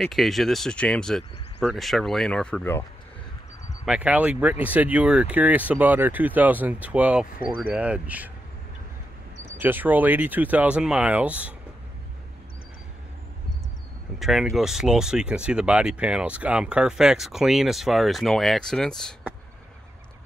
Hey Kasia, this is James at Burtness Chevrolet in Orfordville. My colleague Brittany said you were curious about our 2012 Ford Edge. Just rolled 82,000 miles. I'm trying to go slow so you can see the body panels. Um, Carfax clean as far as no accidents.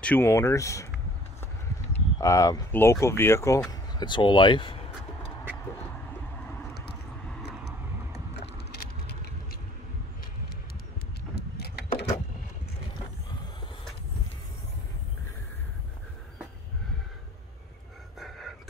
Two owners. Uh, local vehicle its whole life.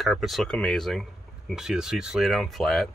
Carpets look amazing. You can see the seats lay down flat.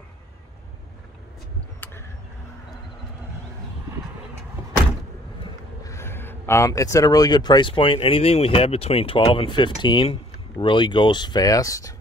Um, it's at a really good price point. Anything we have between 12 and 15 really goes fast.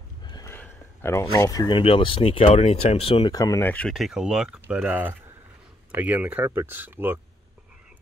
I don't know if you're going to be able to sneak out anytime soon to come and actually take a look. But uh, again, the carpets look,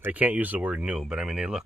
I can't use the word new, but I mean, they look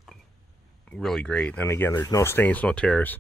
really great. And again, there's no stains, no tears.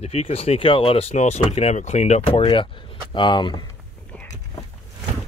If you can sneak out, let us know so we can have it cleaned up for you. Um,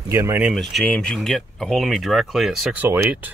again, my name is James. You can get a hold of me directly at 608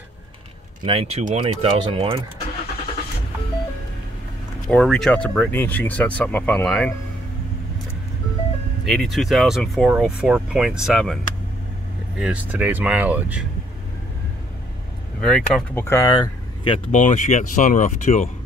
921 8001 or reach out to Brittany. She can set something up online. 82,404.7 is today's mileage. Very comfortable car. You got the bonus, you got the sunroof too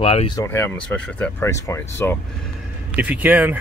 a lot of these don't have them especially at that price point. So if you can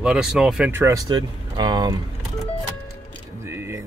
let us know if interested. Um,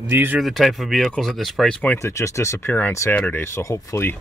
these are the type of vehicles at this price point that just disappear on Saturday. So hopefully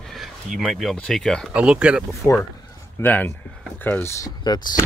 you might be able to take a, a look at it before then because that's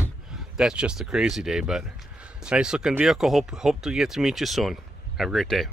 that's just a crazy day. But nice looking vehicle. Hope hope to get to meet you soon. Have a great day